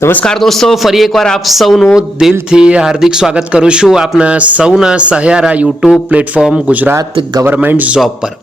નમસ્કાર દોસ્તો, ફરી એકવાર આપ સૌનું દિલથી હાર્દિક સ્વાગત કરું છું આપના સૌના સહારા YouTube platform Gujarat government job પર.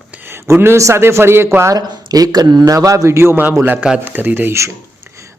ગુડ ન્યૂઝ સાથે ફરી એકવાર એક નવા વિડીયોમાં મુલાકાત કરી રહી છે.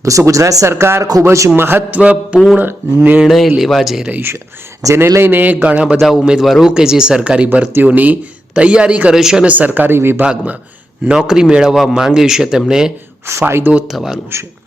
દોસ્તો, ગુજરાત સરકાર ખૂબ જ મહત્વપૂર્ણ નિર્ણય લેવા જઈ રહી છે. જેને લઈને ઘણા બધા ઉમેદવારો કે જે સરકારી ભરતીઓની તૈયારી કરે છે અને સરકારી વિભાગમાં નોકરી મેળવવા માંગે છે, તેમને ફાયદો થવાનો છે.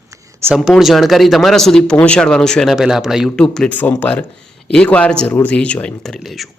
સંપૂર્ણ જાણકારી તમારા સુધી પહોંચાડવાનું છે એના પહેલાં આપણા યુટ્યુબ પ્લેટફોર્મ પર એકવાર જરૂરથી જોઈન કરી લેજો.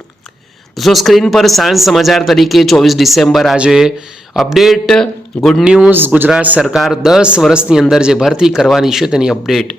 દોસ્તો સ્ક્રીન પર સાંજ સમાચાર તરીકે ચોવીસ ડિસેમ્બર આજે અપડેટ ગુડ ન્યૂઝ ગુજરાત સરકાર દસ વર્ષની અંદર જે ભરતી કરવાની છે તેની અપડેટ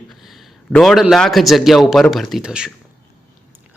દોઢ લાખ જગ્યા ઉપર ભરતી થશે.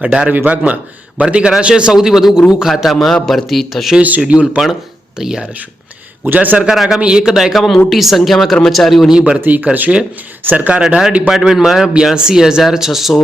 અઢાર વિભાગમાં ભરતી કરાશે. સૌથી વધુ ગૃહ ખાતામાં ભરતી થશે. શેડ્યુલ પણ તૈયાર છે. ગુજરાત સરકાર આગામી એક દાયકામાં મોટી સંખ્યામાં કર્મચારીઓની ભરતી કરશે. સરકાર અઢાર ડિપાર્ટમેન્ટમાં બ્યાસી હજાર છસો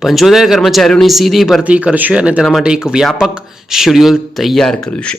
પંચોતેર કર્મચારીઓની સીધી ભરતી કરશે અને તેના માટે એક વ્યાપક શેડ્યુલ તૈયાર કર્યું છે.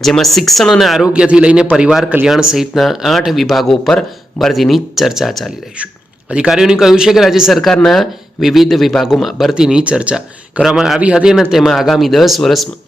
જેમાં શિક્ષણ અને આરોગ્યથી લઈને પરિવાર કલ્યાણ સહિતના આઠ વિભાગો પર ભરતીની ચર્ચા ચાલી રહી છે. અધિકારીઓને કહ્યું છે કે રાજ્ય સરકારના વિવિધ વિભાગોમાં ભરતીની ચર્ચા કરવામાં આવી હતી અને તેમાં આગામી દસ વર્ષમાં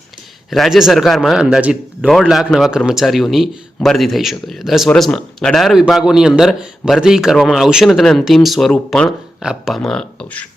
રાજ્ય સરકારમાં અંદાજિત દોઢ લાખ નવા કર્મચારીઓની ભરતી થઈ શકે છે. દસ વર્ષમાં અઢાર વિભાગોની અંદર ભરતી કરવામાં આવશે અને તેને અંતિમ સ્વરૂપ પણ આપવામાં આવશે.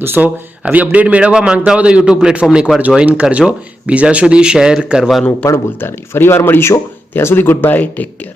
દોસ્તો, આવી અપડેટ મેળવવા માંગતા હો તો યુટ્યુબ પ્લેટફોર્મને એકવાર જોઈન કરજો. બીજા સુધી શેર કરવાનું પણ ભૂલતા નહીં. ફરીવાર મળીશું. ત્યાં સુધી ગુડ બાય ટેક કેર